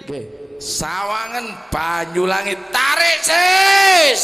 oke. Sawangan banyulangi tarik sis!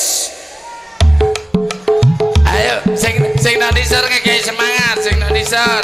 Ayo sing sing nanti semangat. Sing nanti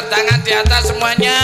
tangan di atas semuanya.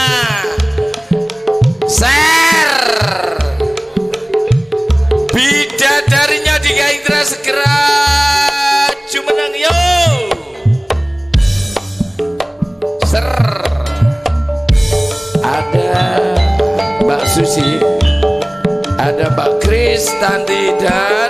Kristen di dalam.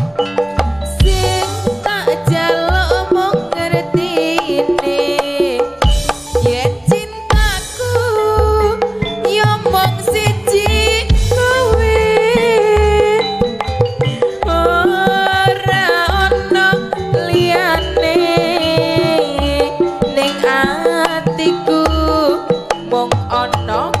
¿no?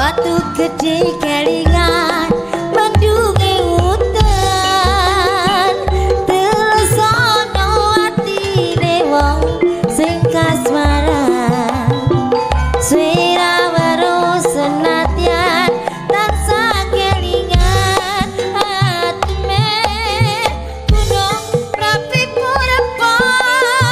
Waktu gede kelingan Mendung